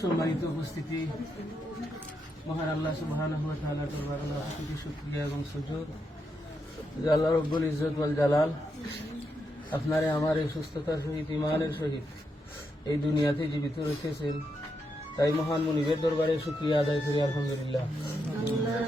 সম্মানিত উপস্থিতি, মহান আল্লাহ কোটি শুকরিয়া এবং সুযোগ আল্লাহ রব্বুল ওয়াল জালাল, আপনারে আমার এই সুস্থতার সহিত ইমানের সহিত এই দুনিয়াতে জীবিত রেখেছেন। তাই মহান মুনিবের দরবারে শুকরিয়া আদায় করি, আলহামদুলিল্লাহ।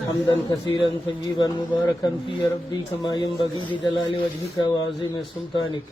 হামদান কাসীরান তয়্যিবান মুবারাকান ফি রাব্বি কামা ইয়ানবাগি লিজালালি ওয়াজহিকা ওয়া আযীমি সুলতানিক।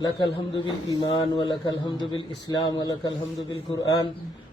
لك الحمد بالإيمان ولك الحمد بالإسلام ولك الحمد بالقرآن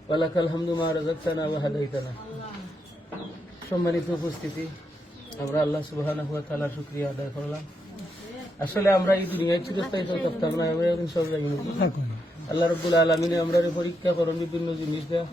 ولك الحمد ما رزقتنا وهديتنا সম্মানিত উপস্থিতি আমরা আল্লাহ সুবহানাহু ওয়া তাআলার শুকরিয়া আদায় করলাম আসলে আমরা এই দুনিয়ায় চিরস্থায়ী তো করতাম না আমরা এখন সব জায়গায় নাকি আল্লাহ রব্বুল আলমিনে আমরা রে পরীক্ষা করেন বিভিন্ন জিনিস দেয়া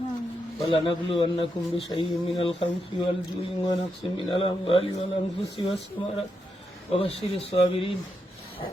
ولنبلونكم بشيء من الخوف والجوع ونقص من الأموال والأنفس والثمرات وبشر الصابرين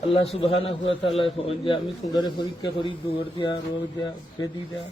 আল্লাহ সুবহানাহু ওয়া তাআলা করেন যে আমি তোমরা পরীক্ষা করি দৌড় দেয়া রোগ দেয়া বেদি দেয়া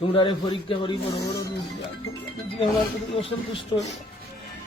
তোমরা পরীক্ষা করি বড় বড় রোগ দেয়া তোমরা যদি আমার প্রতি অসন্তুষ্ট হও,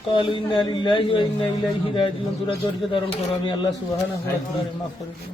قالوا إنا لله وإنا إليه راجعون তোরা ধৈর্য ধারণ করো আমি আল্লাহ সুবহানাহু ওয়া তাআলা মাফ করে দেব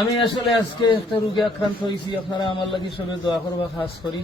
আমি আসলে আজকে একটা রোগে আক্রান্ত হয়েছি আপনারা আমার লাগি সবে দোয়া করবা খাস করি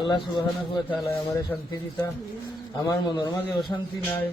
আল্লাহ সুবহানাহু ওয়া তাআলা আমারে শান্তি দিতা আমার মনের মাঝে অশান্তি নাই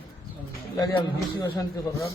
লাগে আমি বেশি অশান্তি করলাম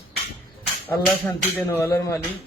আল্লাহ শান্তি দেন ওয়ালার মালিক।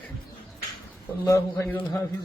আল্লাহু খাইরুল হাফিজ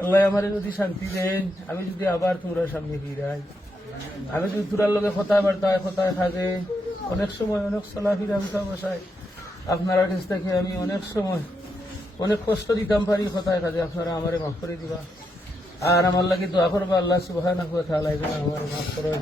আল্লাহ আমারে যদি শান্তি দেন, আমি যদি আবার তোমরা সামনে ফিরাই। আমি যদি তোরার লগে কথায় বার্তায় কথায় থাকে, অনেক সময় অনেক চলাফিরা উঠা বসাই আপনার কাছ থেকে আমি অনেক সময় অনেক কষ্ট দিতাম পারি কথায় কাজে, আপনারা আমারে মাফ করে দিবা। আর আমার লাগে দোয়া করবা, আল্লাহ যেন আমারে মাফ করে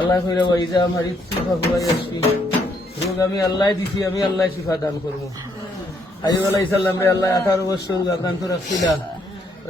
আল্লাহ কইরা ওয়াইজা আমার ইচ্ছু হুয়া ইয়াশফি রোগ আমি আল্লাহ দিছি, আমি আল্লাহ শিফা দান করব। আইব আলাইহিস সালাম রে আল্লাহ, আঠারো বছর আক্রান্ত রাখছিলা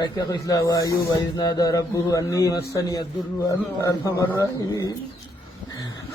রাখিয়া কইসলা ওয়া আইয়ুব আইজনা দা রাব্বুহু আন্নি মাসানি আনতা আরহামার রাহিমিন।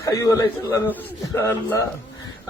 আইয়ুব আলাইহিস সালাম আল্লাহ,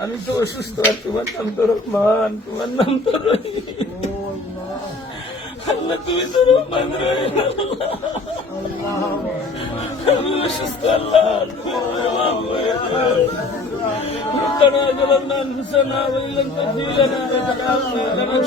আমি তো অসুস্থ, আর তোমার নাম তো রহমান, তোমার নাম তো রহিম। আল্লাহ, তুমি তো রহমান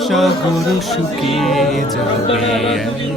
সাগর শুকিয়ে যাবে একদিন।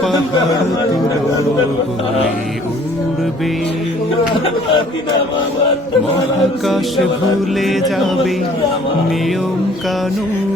পাহাড় তুলো উড়বে মহাকাশ ভুলে যাবে নিয়ম কানুন।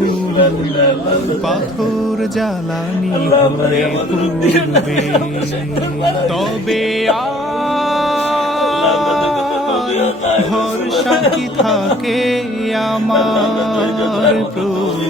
পাথর জ্বালানি হয়ে পড়বে। তবে ভরসা কি থাকে আমার প্রভু?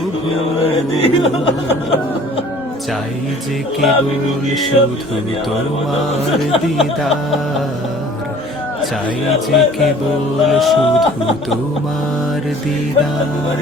চাই যে কেবল শুধু তোমার দিদার। চাই যে কেবল শুধু তোমার দিদার।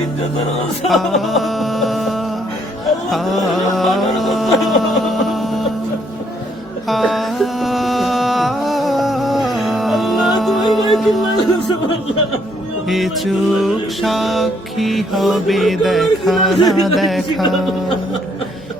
এ চোখ সাক্ষী হবে দেখা না দেখা।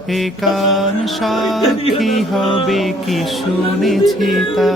এ কান সাক্ষী হবে কি শুনেছি তা?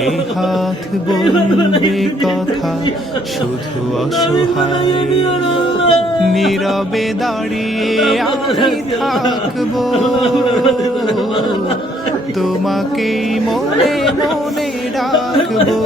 এ হাত বলবে কথা শুধু অসহায়। নীরবে দাঁড়িয়ে আমি থাকব। তোমাকেই মনে মনে ডাকবো।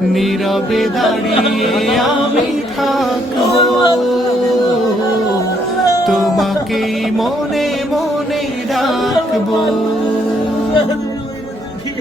নীরবে দাঁড়িয়ে আমি থাকব। তোমাকেই মনে মনে ডাকবো।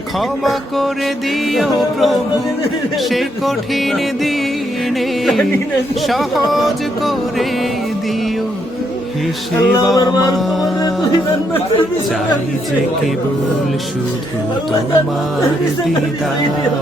ক্ষমা করে দিও প্রভু, সে কঠিন দিনে সহজ করে দিও। চাই যে কেবল শুধু তোমার দিদার।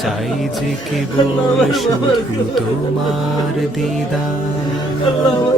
চাই যে কেবল শুধু তোমার দিদার।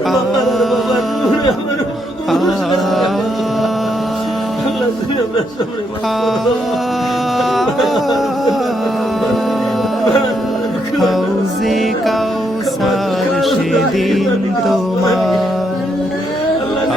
হাউজে কাউসার সেদিন তোমার,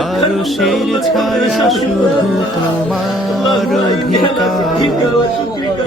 আরশের ছায়া শুধু তোমার অধিকার।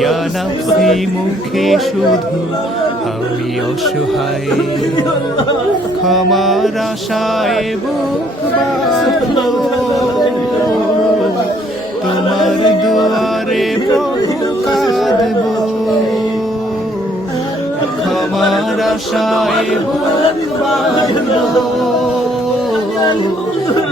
ইয়া নাফসি মুখে শুধু আমি অসহায়। ক্ষমার আশায় বুক বাঁধলো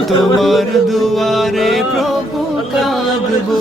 তোমার দুয়ারে প্রভু কাঁদবো।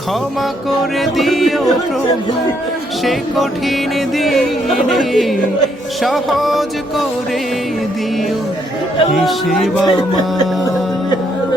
ক্ষমা করে দিও প্রভু, সে কঠিন দিনে সহজ করে দিও। আমার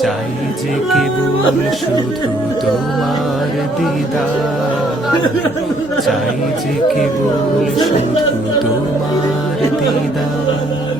চাই যে কেবল শুধু তোমার দিদার চাই যে কেবল শুধু তোমার দিদার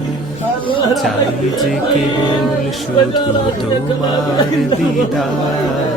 চাই যে কেবল শুধু তোমার দিদার।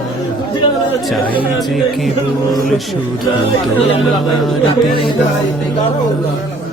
চাই যে কেবল শুধু তোমার দিদার।